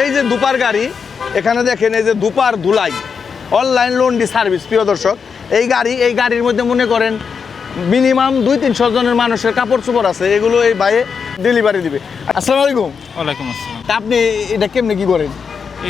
এই যে দুপার গাড়ি এখানে দেখেন এই যে দুপার ধুলাই অনলাইন লন্ডি সার্ভিস প্রিয় দর্শক এই গাড়ি এই গাড়ির মধ্যে মনে করেন মিনিমাম দুই তিনশো জনের মানুষের কাপড় চোপড় আছে এগুলো এই বাইরে ডেলিভারি দিবে। আসসালামু আলাইকুম। ওয়ালাইকুম আসসালাম। তা আপনি এটা কেমনে কি করেন?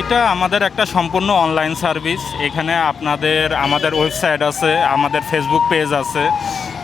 এটা আমাদের একটা সম্পূর্ণ অনলাইন সার্ভিস এখানে আপনাদের আমাদের ওয়েবসাইট আছে আমাদের ফেসবুক পেজ আছে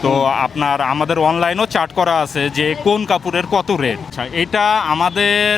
তো আপনার আমাদের অনলাইনও চার্ট করা আছে যে কোন কাপড়ের কত রেট এটা আমাদের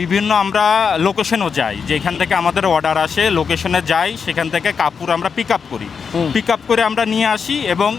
বিভিন্ন আমরা লোকেশনও যাই। যেখান থেকে আমাদের অর্ডার আসে লোকেশনে যাই সেখান থেকে কাপড় আমরা পিক আপ করি। পিক আপ করে আমরা নিয়ে আসি এবং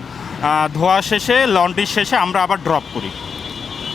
ধোয়া শেষে লন্ড্রির শেষে আমরা আবার ড্রপ করি।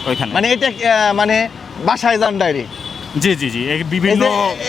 ওইখানে। মানে এটা মানে বাসায় যান ডাইরেক্ট জি জি জি। বিভিন্ন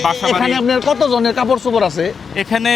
বাসা এখানে আপনার কতজনের কাপড় চোপড় আছে? এখানে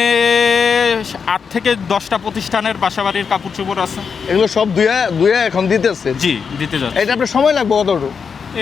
আট থেকে দশটা প্রতিষ্ঠানের বাসাবাড়ির কাপড় চোপড় আছে। এগুলো সব ধুয়ে ধুয়ে এখন দিতেছে? জি দিতে যাচ্ছে। এটা আপনার সময় লাগবে কতটুকু?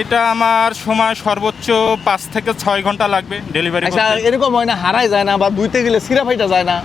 এটা আমার সময় সর্বোচ্চ পাঁচ থেকে ছয় ঘণ্টা লাগবে ডেলিভারি আচ্ছা এরকম হয় না হারাই যায় না বা দুইতে গেলে সিরা ফাইটা যায় না?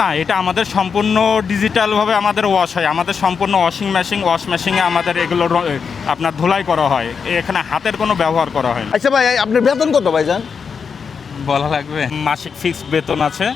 না এটা আমাদের সম্পূর্ণ ডিজিটালভাবে আমাদের ওয়াশ হয়। আমাদের সম্পূর্ণ ওয়াশিং মেশিন ওয়াশ মেশিনে আমাদের এগুলো আপনার ধুলাই করা হয়। এখানে হাতের কোনো ব্যবহার করা হয় আচ্ছা ভাই আপনার বেতন কত ভাই যান বলা লাগবে। মাসিক ফিক্সড বেতন আছে।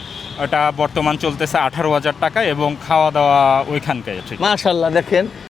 ওটা বর্তমান চলতেছে আঠারো হাজার টাকা এবং খাওয়া দাওয়া ওইখানকে ঠিক। মাশাল্লাহ দেখেন।